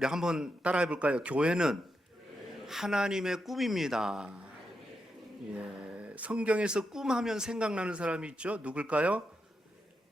우리 한번 따라해 볼까요? 교회는 하나님의 꿈입니다. 예, 성경에서 꿈하면 생각나는 사람이 있죠. 누굴까요?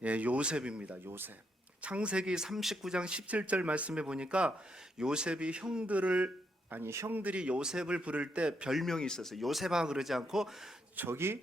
예, 요셉입니다. 요셉. 창세기 39장 17절 말씀에 보니까 요셉이 형들을 아니 형들이 요셉을 부를 때 별명이 있었어요. 요셉아 그러지 않고 저기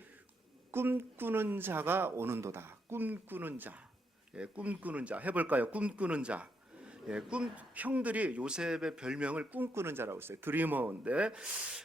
꿈꾸는 자가 오는도다. 꿈꾸는 자. 예, 꿈꾸는 자. 해볼까요? 꿈꾸는 자. 예, 꿈 형들이 요셉의 별명을 꿈꾸는 자라고 했어요. 드리머인데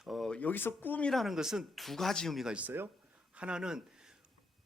어, 여기서 꿈이라는 것은 두 가지 의미가 있어요. 하나는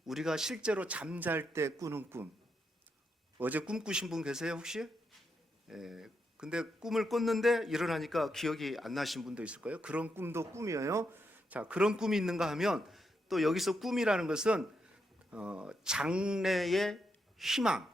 우리가 실제로 잠잘 때 꾸는 꿈. 어제 꿈 꾸신 분 계세요 혹시? 예, 근데 꿈을 꿨는데 일어나니까 기억이 안 나신 분도 있을 거예요. 그런 꿈도 꿈이에요. 자, 그런 꿈이 있는가 하면 또 여기서 꿈이라는 것은 어, 장래의 희망,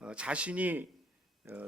어, 자신이 어,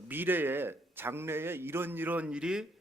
미래에 장래에 이런 이런 일이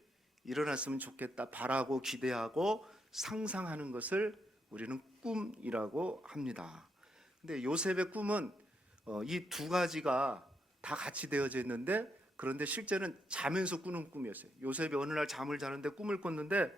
일어났으면 좋겠다 바라고 기대하고 상상하는 것을 우리는 꿈이라고 합니다. 근데 요셉의 꿈은 어, 이두 가지가 다 같이 되어져 있는데 그런데 실제는 자면서 꾸는 꿈이었어요. 요셉이 어느 날 잠을 자는데 꿈을 꿨는데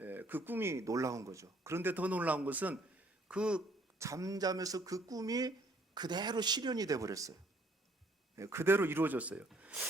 에, 그 꿈이 놀라운 거죠. 그런데 더 놀라운 것은 그 잠자면서 그 꿈이 그대로 실현이 돼 버렸어요. 예, 그대로 이루어졌어요.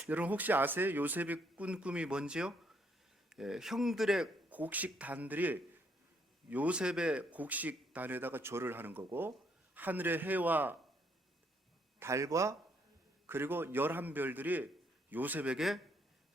여러분 혹시 아세요? 요셉이 꾼 꿈이 뭔지요? 예, 형들의 곡식단들이 요셉의 곡식단에다가 절을 하는 거고 하늘의 해와 달과 그리고 열한 별들이 요셉에게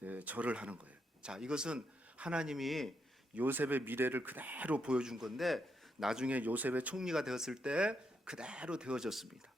예, 절을 하는 거예요. 자, 이것은 하나님이 요셉의 미래를 그대로 보여준 건데 나중에 요셉의 총리가 되었을 때 그대로 되어졌습니다.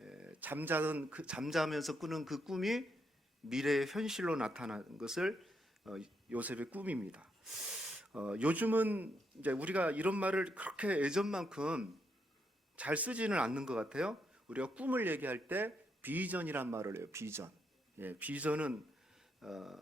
예, 잠자던 그, 잠자면서 꾸는 그 꿈이 미래의 현실로 나타나는 것을 어, 요셉의 꿈입니다. 어, 요즘은 이제 우리가 이런 말을 그렇게 예전만큼 잘 쓰지는 않는 것 같아요. 우리가 꿈을 얘기할 때 비전이란 말을 해요. 비전. 예, 비전은 어,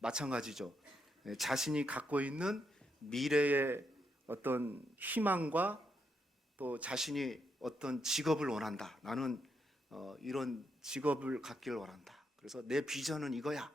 마찬가지죠. 예, 자신이 갖고 있는 미래의 어떤 희망과 또 자신이 어떤 직업을 원한다. 나는 어, 이런 직업을 갖기를 원한다. 그래서 내 비전은 이거야.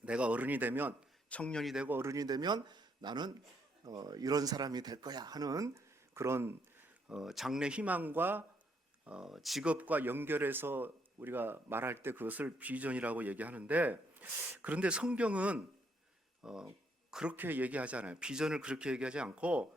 내가 어른이 되면 청년이 되고 어른이 되면 나는 어, 이런 사람이 될 거야 하는 그런 어, 장래 희망과 어, 직업과 연결해서 우리가 말할 때 그것을 비전이라고 얘기하는데 그런데 성경은 어, 그렇게 얘기하지 않아요. 비전을 그렇게 얘기하지 않고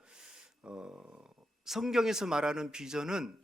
어, 성경에서 말하는 비전은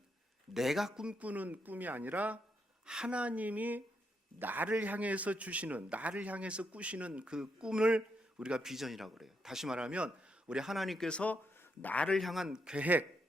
내가 꿈꾸는 꿈이 아니라 하나님이 나를 향해서 주시는 나를 향해서 꾸시는 그 꿈을 우리가 비전이라고 그래요. 다시 말하면 우리 하나님께서 나를 향한 계획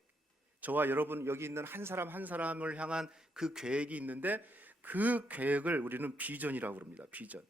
저와 여러분 여기 있는 한 사람 한 사람을 향한 그 계획이 있는데 그 계획을 우리는 비전이라고 그럽니다. 비전.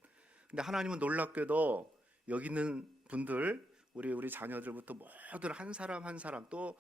근데 하나님은 놀랍게도 여기 있는 분들 우리 우리 자녀들부터 모든 한 사람 한 사람 또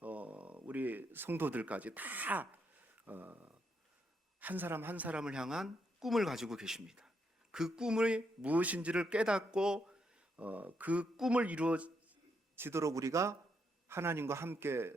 어, 우리 성도들까지 다 어, 한 사람 한 사람을 향한 꿈을 가지고 계십니다. 그 꿈이 무엇인지를 깨닫고 어, 그 꿈을 이루어지도록 우리가 하나님과 함께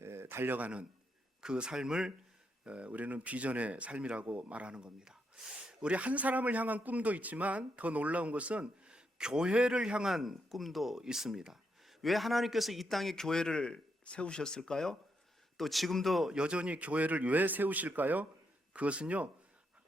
에, 달려가는 그 삶을 에, 우리는 비전의 삶이라고 말하는 겁니다. 우리 한 사람을 향한 꿈도 있지만 더 놀라운 것은 교회를 향한 꿈도 있습니다. 왜 하나님께서 이 땅에 교회를 세우셨을까요? 또 지금도 여전히 교회를 왜 세우실까요? 그것은요,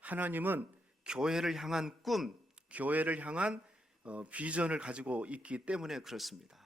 하나님은 교회를 향한 꿈, 교회를 향한 어, 비전을 가지고 있기 때문에 그렇습니다.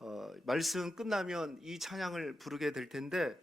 어, 말씀 끝나면 이 찬양을 부르게 될 텐데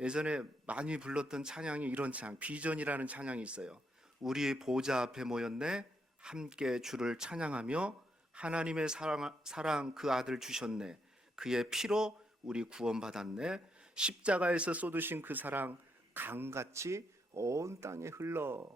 예전에 많이 불렀던 찬양이 이런 찬양, 비전이라는 찬양이 있어요. 우리 보좌 앞에 모였네, 함께 주를 찬양하며 하나님의 사랑, 사랑 그 아들 주셨네, 그의 피로 우리 구원받았네, 십자가에서 쏟으신 그 사랑 강같이 온 땅에 흘러.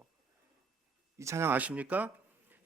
이 찬양 아십니까?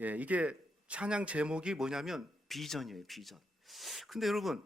예, 이게 찬양 제목이 뭐냐면 비전이에요, 비전. 근데 여러분,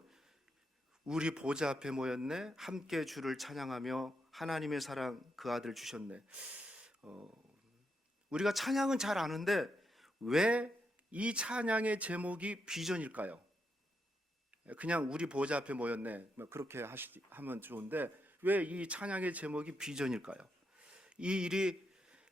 우리 보좌 앞에 모였네, 함께 주를 찬양하며 하나님의 사랑 그 아들 주셨네. 어, 우리가 찬양은 잘 아는데 왜 이 찬양의 제목이 비전일까요? 그냥 우리 보좌 앞에 모였네, 뭐 그렇게 하시, 하면 좋은데 왜 이 찬양의 제목이 비전일까요? 이 일이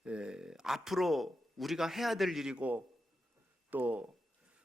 에, 앞으로 우리가 해야 될 일이고 또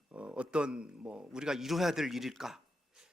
어, 어떤 뭐 우리가 이루어야 될 일일까?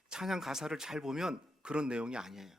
찬양 가사를 잘 보면 그런 내용이 아니에요.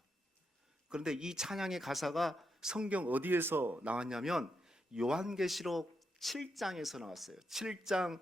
그런데 이 찬양의 가사가 성경 어디에서 나왔냐면 요한계시록 7장에서 나왔어요. 7장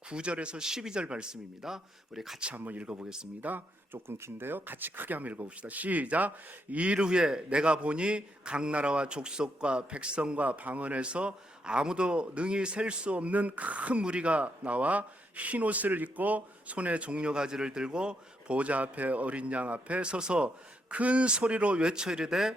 9절에서 12절 말씀입니다. 우리 같이 한번 읽어보겠습니다. 조금 긴데요. 같이 크게 한번 읽어봅시다. 시작. 이일 후에 내가 보니 각 나라와 족속과 백성과 방언에서 아무도 능히 셀 수 없는 큰 무리가 나와 흰 옷을 입고 손에 종려 가지를 들고 보좌 앞에 어린 양 앞에 서서 큰 소리로 외쳐 이르되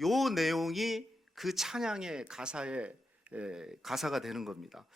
요 내용이 그 찬양의 가사의 에, 가사가 되는 겁니다.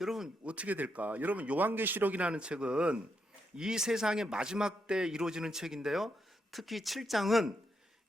여러분 어떻게 될까? 여러분 요한계시록이라는 책은 이 세상의 마지막 때 이루어지는 책인데요. 특히 7장은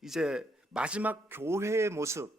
이제 마지막 교회의 모습,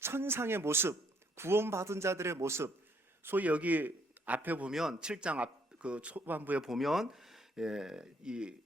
천상의 모습, 구원받은 자들의 모습. 소위 여기 앞에 보면 7장 앞 그 초반부에 보면 예, 이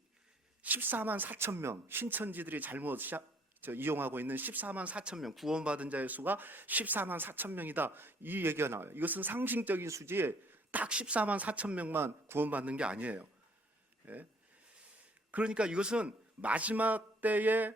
14만 4천 명 신천지들이 잘못 시작, 저 이용하고 있는 14만 4천 명 구원받은 자의 수가 14만 4천 명이다 이 얘기가 나와요. 이것은 상징적인 수지 딱 14만 4천 명만 구원받는 게 아니에요. 예? 그러니까 이것은 마지막 때의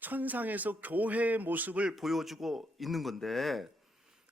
천상에서 교회의 모습을 보여주고 있는 건데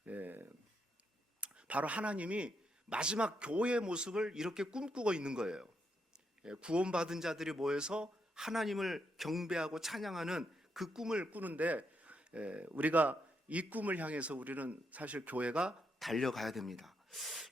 예, 바로 하나님이 마지막 교회의 모습을 이렇게 꿈꾸고 있는 거예요. 예, 구원받은 자들이 모여서 하나님을 경배하고 찬양하는 그 꿈을 꾸는데 예, 우리가 이 꿈을 향해서 우리는 사실 교회가 달려가야 됩니다.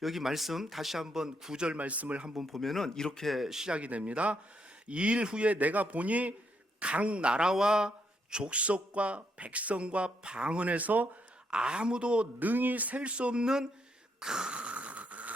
여기 말씀 다시 한번 구절 말씀을 한번 보면은 이렇게 시작이 됩니다. 이 일 후에 내가 보니 각 나라와 족속과 백성과 방언에서 아무도 능히 셀 수 없는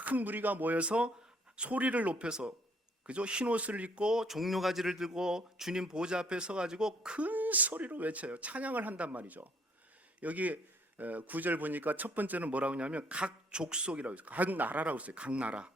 큰 무리가 모여서 소리를 높여서 그죠? 흰 옷을 입고 종려가지를 들고 주님 보좌 앞에 서가지고 큰 소리로 외쳐요. 찬양을 한단 말이죠. 여기 에, 구절 보니까 첫 번째는 뭐라고 하냐면 각 족속이라고 있어요. 각 나라라고 있어요. 각 나라.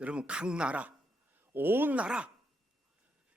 여러분 각 나라, 온 나라.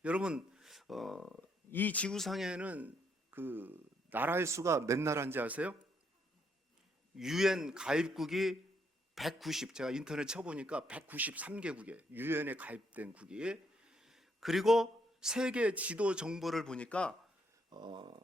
여러분 어, 이 지구상에는 그 나라의 수가 몇 나라인지 아세요? 유엔 가입국이 190 제가 인터넷 쳐보니까 193개국에 유엔에 가입된 국이 그리고 세계 지도 정보를 보니까 어,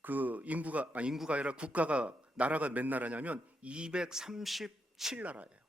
그 인구가 아 인구가 아니라 국가가 나라가 몇 나라냐면 237나라예요.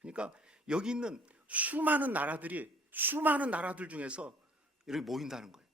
그러니까 여기 있는 수많은 나라들이 수많은 나라들 중에서 이렇게 모인다는 거예요.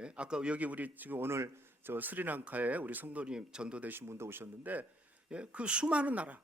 예? 아까 여기 우리 지금 오늘 저 스리랑카에 우리 성도님 전도되신 분도 오셨는데 예? 그 수많은 나라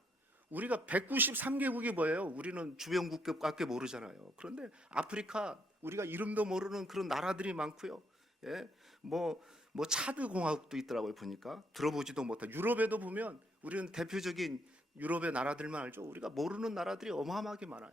우리가 193개국이 뭐예요? 우리는 주변국밖에 모르잖아요. 그런데 아프리카 우리가 이름도 모르는 그런 나라들이 많고요. 예? 뭐, 뭐 차드 공화국도 있더라고요 보니까 들어보지도 못한 유럽에도 보면 우리는 대표적인 유럽의 나라들만 알죠. 우리가 모르는 나라들이 어마어마하게 많아요.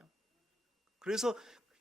그래서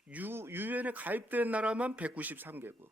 유, 유엔에 가입된 나라만 193개국.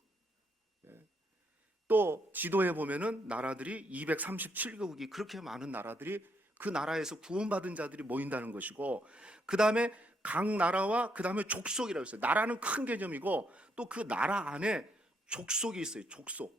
또 지도에 보면은 나라들이 237개국이 그렇게 많은 나라들이 그 나라에서 구원받은 자들이 모인다는 것이고 그 다음에 각 나라와 그 다음에 족속이라고 있어요. 나라는 큰 개념이고 또 그 나라 안에 족속이 있어요. 족속.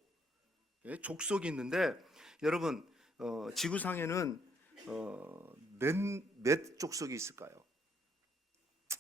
예, 족속이 있는데 여러분 어, 지구상에는 어, 몇, 몇 족속이 있을까요?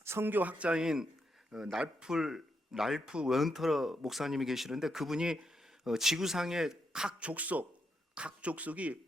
성교학자인 어, 날풀 날프 원터러 목사님이 계시는데 그분이 어, 지구상의 각 족속, 각 족속이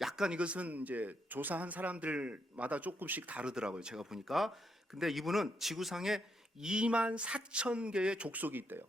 약간 이것은 이제 조사한 사람들마다 조금씩 다르더라고요. 제가 보니까. 근데 이분은 지구상에 2만 4천 개의 족속이 있대요.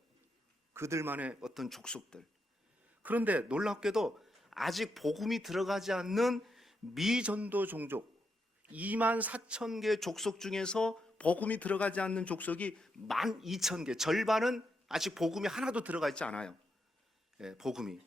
그들만의 어떤 족속들. 그런데 놀랍게도 아직 복음이 들어가지 않는 미전도 종족 2만 4천 개의 족속 중에서 복음이 들어가지 않는 족속이 1만 2천 개. 절반은 아직 복음이 하나도 들어가 있지 않아요. 예, 복음이.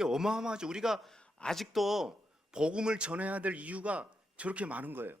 어마어마하죠. 우리가 아직도 복음을 전해야 될 이유가 저렇게 많은 거예요.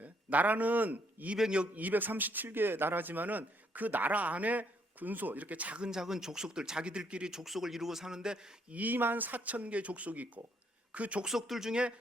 예? 나라는 200여, 237개 나라지만은 그 나라 안에 군소 이렇게 작은 작은 족속들 자기들끼리 족속을 이루고 사는데 2만 4천 개 족속이 있고 그 족속들 중에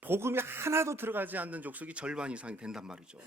복음이 하나도 들어가지 않는 족속이 절반 이상이 된단 말이죠.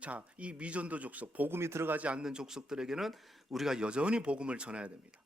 자, 이 미전도 족속, 복음이 들어가지 않는 족속들에게는 우리가 여전히 복음을 전해야 됩니다.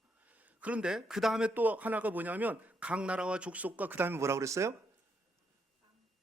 그런데 그 다음에 또 하나가 뭐냐면 각 나라와 족속과 그 다음에 뭐라고 그랬어요?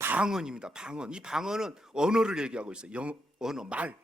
방언입니다. 방언. 이 방언은 언어를 얘기하고 있어요. 영, 언어, 말.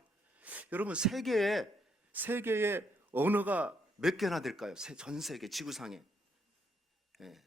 여러분 세계에 세계에 언어가 몇 개나 될까요? 세- 전 세계 지구상에. 예.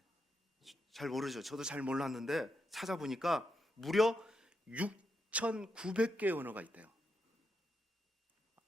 잘 모르죠. 저도 잘 몰랐는데 찾아보니까 무려 6,900개의 언어가 있대요.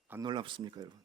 안 놀랍습니까, 여러분?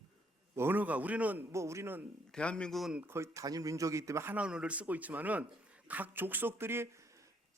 언어가 우리는 뭐 우리는 대한민국은 거의 단일 민족이기 때문에 하나 언어를 쓰고 있지만은 각 족속들이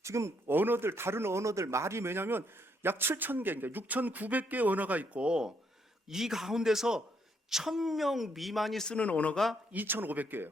지금 언어들 다른 언어들 말이 뭐냐면 약 7천 개, 그러니까 6,900개의 언어가 있고 이 가운데서 1,000명 미만이 쓰는 언어가 2,500개예요.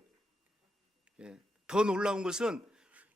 예. 더 놀라운 것은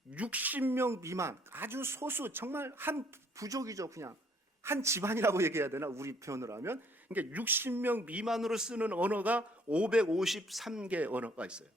60명 미만, 아주 소수, 정말 한 부족이죠, 그냥 한 집안이라고 얘기해야 되나 우리 표현으로 하면, 그러니까 60명 미만으로 쓰는 언어가 553개 언어가 있어요.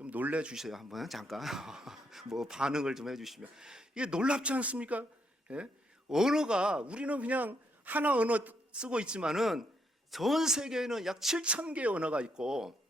좀 놀래 주세요 한번 잠깐 뭐 반응을 좀 해주시면 이게 놀랍지 않습니까? 예? 언어가 우리는 그냥 하나 언어 쓰고 있지만은 전 세계에는 약 7천 개의 언어가 있고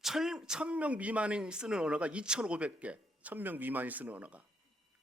천, 천명 미만이 쓰는 언어가 2,500개, 천명 미만이 쓰는 언어가.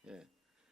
예.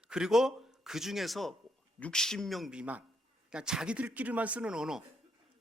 그리고 그 중에서 60명 미만, 그냥 자기들끼리만 쓰는 언어,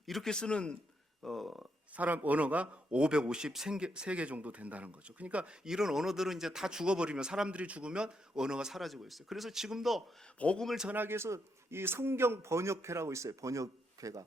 이렇게 쓰는 어, 사람 언어가 553개 정도 된다는 거죠. 그러니까 이런 언어들은 이제 다 죽어버리면 사람들이 죽으면 언어가 사라지고 있어요. 그래서 지금도 복음을 전하기 위해서 이 성경 번역회라고 있어요. 번역회가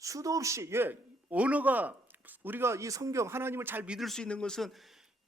수도 없이 예 언어가 우리가 이 성경 하나님을 잘 믿을 수 있는 것은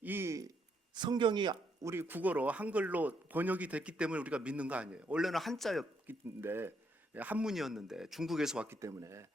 이 성경이 우리 국어로 한글로 번역이 됐기 때문에 우리가 믿는 거 아니에요. 원래는 한자였는데 예, 한문이었는데 중국에서 왔기 때문에 예,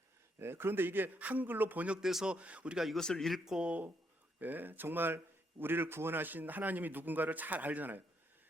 그런데 이게 한글로 번역돼서 우리가 이것을 읽고 예, 정말 우리를 구원하신 하나님이 누군가를 잘 알잖아요.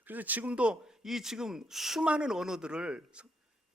그래서 지금도 이 지금 수많은 언어들을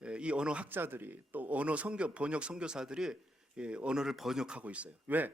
예, 이 언어 학자들이 또 언어 성경 번역 선교사들이 예, 언어를 번역하고 있어요. 왜?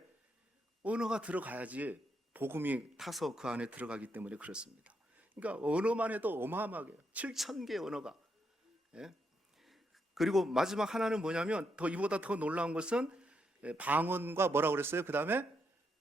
언어가 들어가야지 복음이 타서 그 안에 들어가기 때문에 그렇습니다. 그러니까 언어만 해도 어마어마하게 7천 개의 언어가 예? 그리고 마지막 하나는 뭐냐면 더 이보다 더 놀라운 것은 예, 방언과 뭐라고 그랬어요? 그 다음에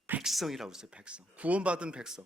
백성이라고 했어요. 백성 구원받은 백성.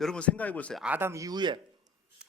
여러분 생각해 보세요. 아담 이후에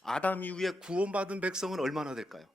아담 이후에 구원받은 백성은 얼마나 될까요?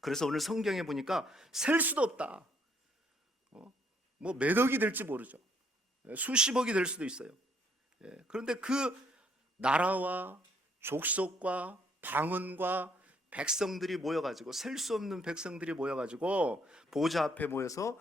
그래서 오늘 성경에 보니까 셀 수도 없다. 어? 뭐 몇억이 될지 모르죠. 예, 수십억이 될 수도 있어요. 예, 그런데 그 나라와 족속과 방언과 백성들이 모여가지고 셀 수 없는 백성들이 모여가지고 보좌 앞에 모여서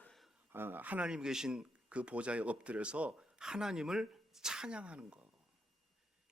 아, 하나님 계신 그 보좌에 엎드려서 하나님을 찬양하는 거.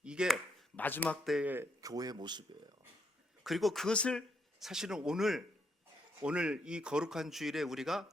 이게 마지막 때의 교회 모습이에요. 그리고 그것을 사실은 오늘 오늘 이 거룩한 주일에 우리가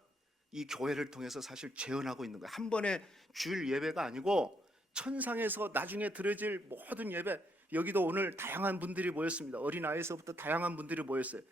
이 교회를 통해서 사실 재현하고 있는 거예요. 한 번에 주일 예배가 아니고 천상에서 나중에 드려질 모든 예배 여기도 오늘 다양한 분들이 모였습니다. 어린아이에서부터 다양한 분들이 모였어요.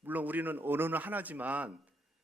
물론 우리는 언어는 하나지만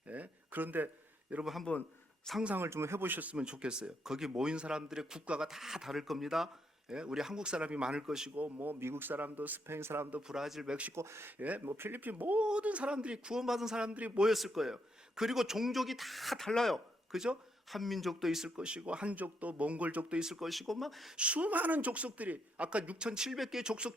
예? 그런데 여러분 한번 상상을 좀 해보셨으면 좋겠어요. 거기 모인 사람들의 국가가 다 다를 겁니다. 예? 우리 한국 사람이 많을 것이고 뭐 미국 사람도 스페인 사람도 브라질 멕시코 예? 뭐 필리핀 모든 사람들이 구원받은 사람들이 모였을 거예요. 그리고 종족이 다 달라요. 그죠? 한민족도 있을 것이고 한족도 몽골족도 있을 것이고 막 수많은 족속들이 아까 6,700개의 족속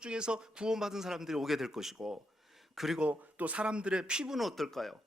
중에서 구원받은 사람들이 오게 될 것이고 그리고 또 사람들의 피부는 어떨까요?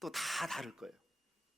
또 다 다를 거예요.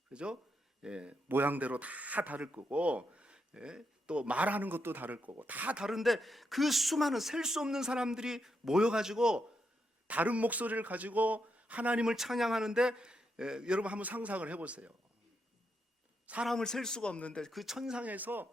그죠? 예, 모양대로 다 다를 거고 예, 또 말하는 것도 다를 거고 다 다른데 그 수많은 셀 수 없는 사람들이 모여 가지고 다른 목소리를 가지고 하나님을 찬양하는데 예, 여러분 한번 상상을 해 보세요. 사람을 셀 수가 없는데 그 천상에서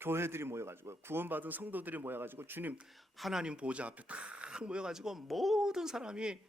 교회들이 모여가지고 구원받은 성도들이 모여가지고 주님 하나님 보좌 앞에 탁 모여가지고 모든 사람이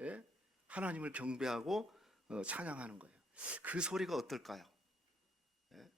예, 하나님을 경배하고 어, 찬양하는 거예요. 그 소리가 어떨까요? 예?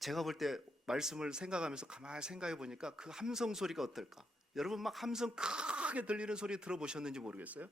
제가 볼 때 말씀을 생각하면서 가만히 생각해 보니까 그 함성 소리가 어떨까? 여러분 막 함성 크게 들리는 소리 들어보셨는지 모르겠어요.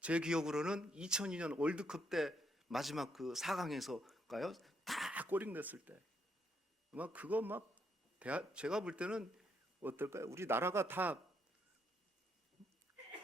제 기억으로는 2002년 월드컵 때 마지막 그 4강에서 가요 다 꼬링 냈을 때 막 그거 막 대하, 제가 볼 때는 어떨까요? 우리 나라가 다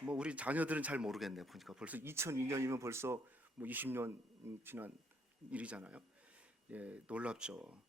뭐 우리 자녀들은 잘 모르겠네 보니까 벌써 2002년이면 벌써 뭐 20년 지난 일이잖아요. 예, 놀랍죠.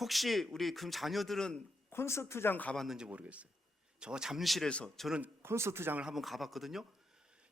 혹시 우리 그럼 자녀들은 콘서트장 가봤는지 모르겠어요. 저 잠실에서 저는 콘서트장을 한번 가봤거든요.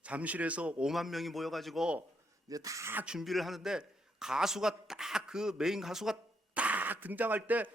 잠실에서 5만 명이 모여가지고 이제 다 준비를 하는데 가수가 딱 그 메인 가수가 딱 등장할 때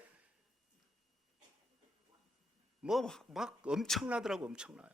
뭐 막 엄청나더라고 엄청나요.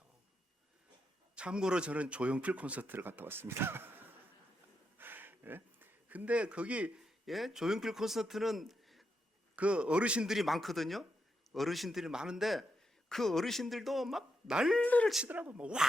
참고로 저는 조용필 콘서트를 갔다 왔습니다. 예? 근데 거기 예? 조용필 콘서트는 그 어르신들이 많거든요. 어르신들이 많은데 그 어르신들도 막 난리를 치더라고. 막 와!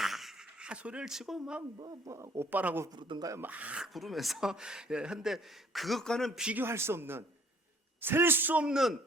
소리를 치고 막뭐뭐 오빠라고 부르던가요? 막 부르면서 예, 근데 그것과는 비교할 수 없는 셀 수 없는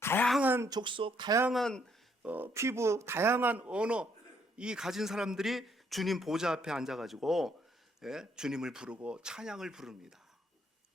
다양한 족속, 다양한 어, 피부, 다양한 언어 이 가진 사람들이 주님 보좌 앞에 앉아가지고 예, 주님을 부르고 찬양을 부릅니다.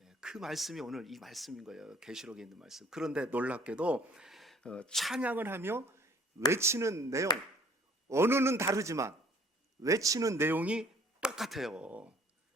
예, 그 말씀이 오늘 이 말씀인 거예요. 계시록에 있는 말씀. 그런데 놀랍게도 어, 찬양을 하며 외치는 내용 언어는 다르지만 외치는 내용이 똑같아요.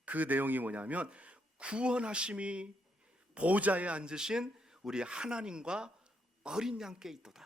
그 내용이 뭐냐면 구원하심이 보좌에 앉으신 우리 하나님과 어린 양께 있도다.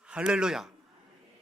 할렐루야.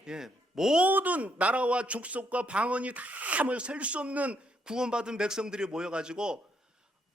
예, 모든 나라와 족속과 방언이 다 모여 셀수 없는 구원받은 백성들이 모여가지고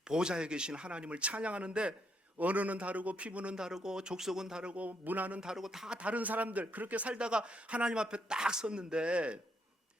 보좌에 계신 하나님을 찬양하는데 언어는 다르고 피부는 다르고 족속은 다르고 문화는 다르고 다 다른 사람들 그렇게 살다가 하나님 앞에 딱 섰는데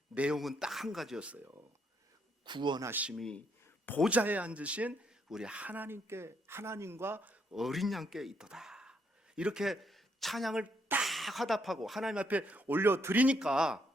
내용은 딱 한 가지였어요. 구원하심이 보좌에 앉으신 우리 하나님께 하나님과 어린 양께 있도다. 이렇게 찬양을 딱 화답하고 하나님 앞에 올려 드리니까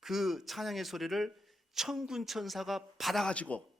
그 찬양의 소리를 천군 천사가 받아가지고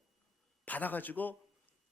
받아가지고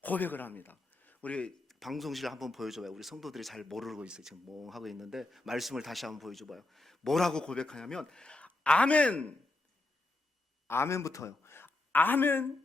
고백을 합니다. 우리 방송실 한번 보여줘봐요. 우리 성도들이 잘 모르고 있어요. 지금 뭐 하고 있는데 말씀을 다시 한번 보여줘봐요. 뭐라고 고백하냐면 아멘, 아멘부터요. 아멘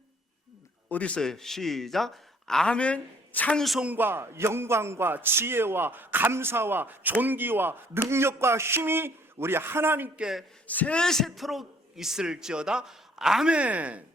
어디 있어요? 시작. 아멘. 찬송과 영광과 지혜와 감사와 존귀와 능력과 힘이 우리 하나님께 세세토록 있을지어다. 아멘.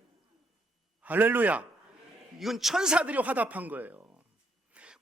할렐루야. 이건 천사들이 화답한 거예요.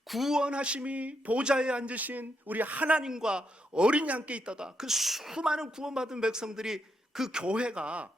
구원하심이 보좌에 앉으신 우리 하나님과 어린 양께 있다다. 그 수많은 구원받은 백성들이 그 교회가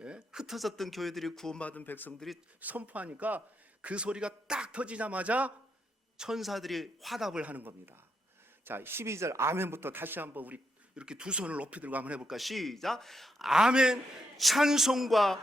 예? 흩어졌던 교회들이 구원받은 백성들이 선포하니까 그 소리가 딱 터지자마자 천사들이 화답을 하는 겁니다. 자, 12절 아멘부터 다시 한번 우리 이렇게 두 손을 높이 들고 한번 해볼까? 시작. 아멘. 찬송과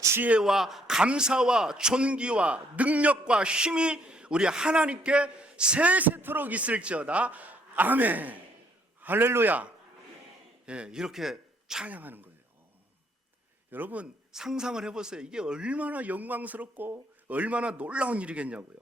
지혜와 감사와 존귀와 능력과 힘이 우리 하나님께 세세토록 있을지어다. 아멘. 할렐루야. 예, 이렇게 찬양하는 거예요. 여러분 상상을 해보세요. 이게 얼마나 영광스럽고 얼마나 놀라운 일이겠냐고요.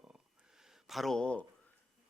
바로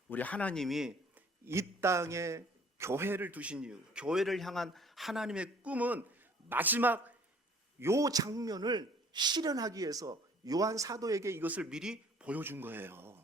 우리 하나님이 이 땅에 교회를 두신 이유, 교회를 향한 하나님의 꿈은 마지막 요 장면을 실현하기 위해서 요한 사도에게 이것을 미리 보여준 거예요.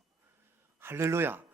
할렐루야.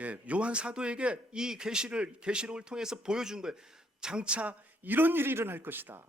예, 요한 사도에게 이 계시를 계시록을 통해서 보여준 거예요. 장차 이런 일이 일어날 것이다.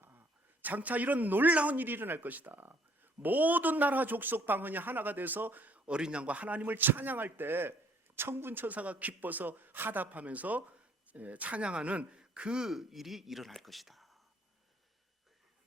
장차 이런 놀라운 일이 일어날 것이다. 모든 나라 족속 방언이 하나가 돼서 어린 양과 하나님을 찬양할 때 천군 천사가 기뻐서 하답하면서 예, 찬양하는 그 일이 일어날 것이다.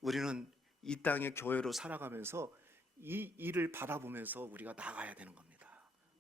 우리는 이 땅의 교회로 살아가면서 이 일을 바라보면서 우리가 나가야 되는 겁니다.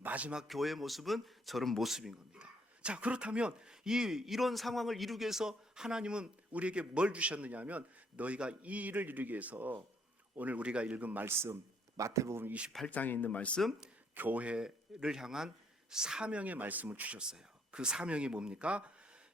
마지막 교회 모습은 저런 모습인 겁니다. 자, 그렇다면 이 이런 상황을 이루기 위해서 하나님은 우리에게 뭘 주셨느냐면 너희가 이 일을 이루기 위해서 오늘 우리가 읽은 말씀 마태복음 28장에 있는 말씀 교회를 향한 사명의 말씀을 주셨어요. 그 사명이 뭡니까?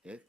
예,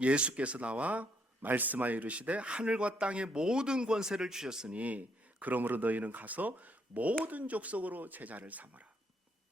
예수께서 나와 말씀하여 이르시되 하늘과 땅의 모든 권세를 주셨으니 그러므로 너희는 가서 모든 족속으로 제자를 삼아라.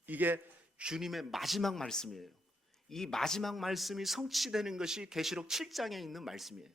이게 주님의 마지막 말씀이에요. 이 마지막 말씀이 성취되는 것이 계시록 7장에 있는 말씀이에요.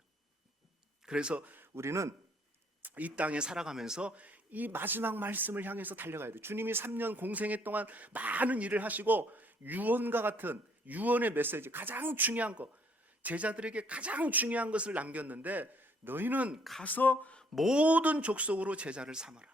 그래서 우리는 이 땅에 살아가면서 이 마지막 말씀을 향해서 달려가야 돼. 주님이 3년 공생애 동안 많은 일을 하시고 유언과 같은 유언의 메시지 가장 중요한 거 제자들에게 가장 중요한 것을 남겼는데 너희는 가서 모든 족속으로 제자를 삼아라.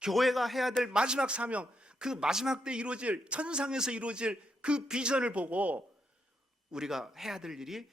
교회가 해야 될 마지막 사명, 그 마지막 때 이루어질 천상에서 이루어질 그 비전을 보고 우리가 해야 될 일이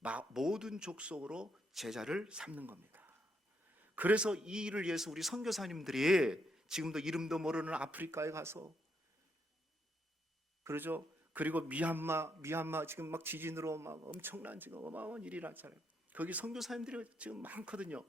마- 모든 족속으로 제자를 삼는 겁니다. 그래서 이 일을 위해서 우리 선교사님들이 지금도 이름도 모르는 아프리카에 가서 그러죠. 그리고 미얀마 미얀마 지금 막 지진으로 막 엄청난 지금 어마어마한 일이 났잖아요. 거기 선교사님들이 지금 많거든요.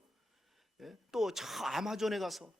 예? 또저 아마존에 가서 예?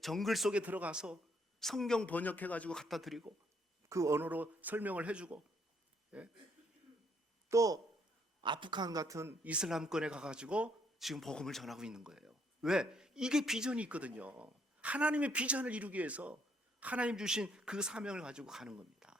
정글 속에 들어가서 성경 번역해 가지고 갖다 드리고 그 언어로 설명을 해주고 예? 또 아프간 같은 이슬람권에 가가지고 지금 복음을 전하고 있는 거예요. 왜? 이게 비전이 있거든요. 하나님의 비전을 이루기 위해서 하나님 주신 그 사명을 가지고 가는 겁니다.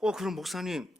어, 그럼 목사님,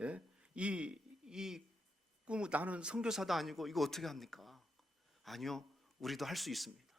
예? 이, 이 꿈, 나는 선교사도 아니고 이거 어떻게 합니까? 아니요, 우리도 할 수 있습니다.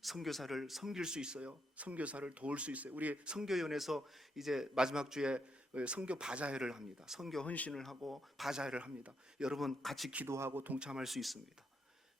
선교사를 섬길 수 있어요. 선교사를 도울 수 있어요. 우리 선교연에서 이제 마지막 주에 선교 바자회를 합니다. 선교 헌신을 하고 바자회를 합니다. 여러분 같이 기도하고 동참할 수 있습니다.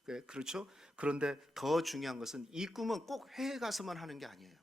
네, 그렇죠? 그런데 더 중요한 것은 이 꿈은 꼭 해외 가서만 하는 게 아니에요.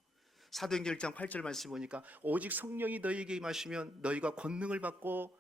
사도행전 1장 8절 말씀 보니까 오직 성령이 너희에게 임하시면 너희가 권능을 받고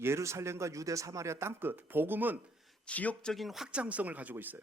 예루살렘과 유대 사마리아 땅끝 복음은 지역적인 확장성을 가지고 있어요.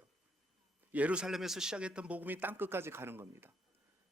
예루살렘에서 시작했던 복음이 땅 끝까지 가는 겁니다.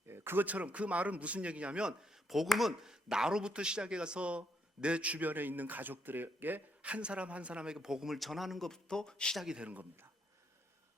예, 그것처럼 그 말은 무슨 얘기냐면 복음은 나로부터 시작해 가서 내 주변에 있는 가족들에게 한 사람 한 사람에게 복음을 전하는 것부터 시작이 되는 겁니다.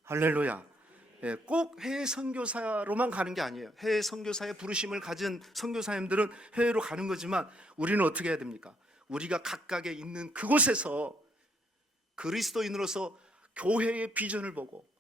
할렐루야. 예, 꼭 해외 선교사로만 가는 게 아니에요. 해외 선교사의 부르심을 가진 선교사님들은 해외로 가는 거지만 우리는 어떻게 해야 됩니까? 우리가 각각에 있는 그곳에서 그리스도인으로서 교회의 비전을 보고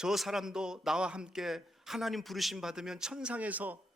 저 사람도 나와 함께 하나님 부르심 받으면 천상에서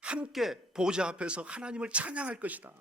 함께 보좌 앞에서 하나님을 찬양할 것이다.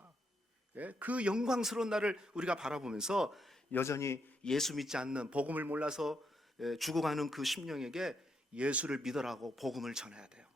예, 그 영광스러운 날을 우리가 바라보면서 여전히 예수 믿지 않는 복음을 몰라서 예, 죽어가는 그 심령에게 예수를 믿으라고 복음을 전해야 돼요.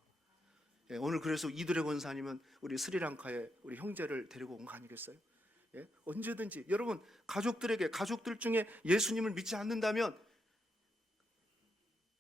예, 오늘 그래서 이두래 권사님은 우리 스리랑카에 우리 형제를 데리고 온 거 아니겠어요? 예, 언제든지 여러분 가족들에게 가족들 중에 예수님을 믿지 않는다면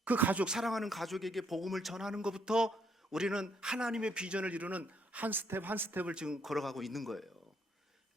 그 가족 사랑하는 가족에게 복음을 전하는 것부터 우리는 하나님의 비전을 이루는 한 스텝 한 스텝을 지금 걸어가고 있는 거예요.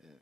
예.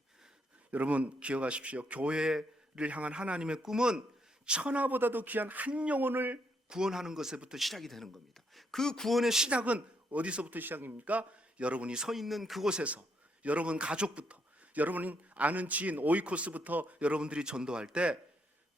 여러분 기억하십시오. 교회를 향한 하나님의 꿈은 천하보다도 귀한 한 영혼을 구원하는 것에부터 시작이 되는 겁니다. 그 구원의 시작은 어디서부터 시작입니까? 여러분이 서 있는 그곳에서 여러분 가족부터 여러분이 아는 지인 오이코스부터 여러분들이 전도할 때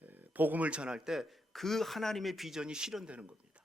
에, 복음을 전할 때 그 하나님의 비전이 실현되는 겁니다.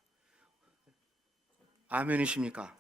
아멘이십니까?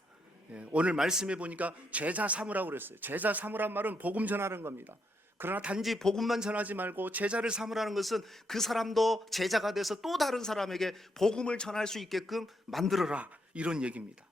예, 오늘 말씀해 보니까 제자 삼으라고 그랬어요. 제자 삼으란 말은 복음 전하는 겁니다. 그러나 단지 복음만 전하지 말고 제자를 삼으라는 것은 그 사람도 제자가 돼서 또 다른 사람에게 복음을 전할 수 있게끔 만들어라 이런 얘기입니다.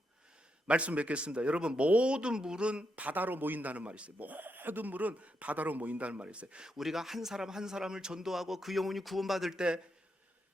말씀 뵙겠습니다. 여러분 모든 물은 바다로 모인다는 말이 있어요. 모든 물은 바다로 모인다는 말이 있어요. 우리가 한 사람 한 사람을 전도하고 그 영혼이 구원받을 때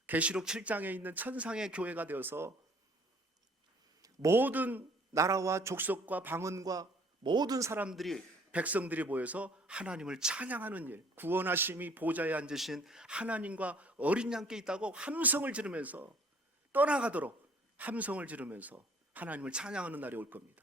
계시록 7장에 있는 천상의 교회가 되어서 모든 나라와 족속과 방언과 모든 사람들이 백성들이 모여서 하나님을 찬양하는 일, 구원하심이 보좌에 앉으신 하나님과 어린 양께 있다고 함성을 지르면서 떠나가도록 함성을 지르면서 하나님을 찬양하는 날이 올 겁니다.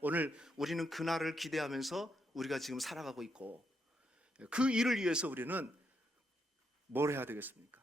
오늘 우리는 그 날을 기대하면서 우리가 지금 살아가고 있고 그 일을 위해서 우리는 뭘 해야 되겠습니까?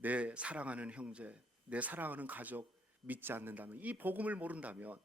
내 사랑하는 형제, 내 사랑하는 가족 믿지 않는다면 이 복음을 모른다면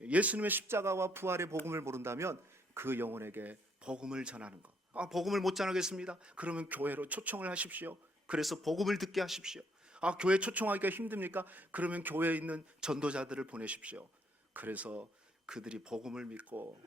예수님의 십자가와 부활의 복음을 모른다면 그 영혼에게 복음을 전하는 것. 아, 복음을 못 전하겠습니다. 그러면 교회로 초청을 하십시오. 그래서 복음을 듣게 하십시오. 아, 교회 초청하기가 힘듭니까? 그러면 교회에 있는 전도자들을 보내십시오. 그래서 그들이 복음을 믿고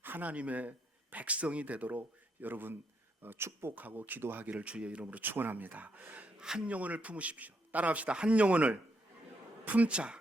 하나님의 백성이 되도록 여러분 어, 축복하고 기도하기를 주의 이름으로 축원합니다. 한 영혼을 품으십시오. 따라합시다. 한 영혼을 품자.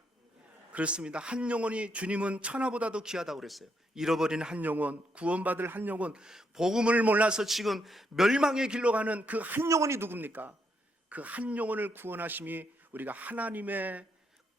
그렇습니다. 한 영혼이 주님은 천하보다도 귀하다고 그랬어요. 잃어버린 한 영혼, 구원받을 한 영혼, 복음을 몰라서 지금 멸망의 길로 가는 그 한 영혼이 누굽니까? 그 한 영혼을 구원하심이 우리가 하나님의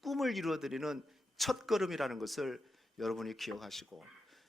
꿈을 이루어드리는 첫 걸음이라는 것을 여러분이 기억하시고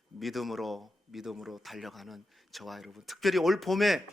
믿음으로 믿음으로 달려가는 저와 여러분 특별히 올 봄에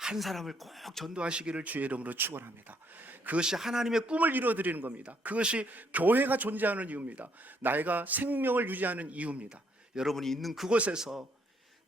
한 사람을 꼭 전도하시기를 주의 이름으로 축원합니다. 그것이 하나님의 꿈을 이루어 드리는 겁니다. 그것이 교회가 존재하는 이유입니다. 나이가 생명을 유지하는 이유입니다. 여러분이 있는 그곳에서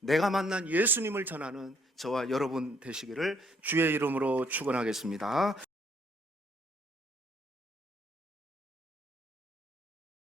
내가 만난 예수님을 전하는 저와 여러분 되시기를 주의 이름으로 축원하겠습니다.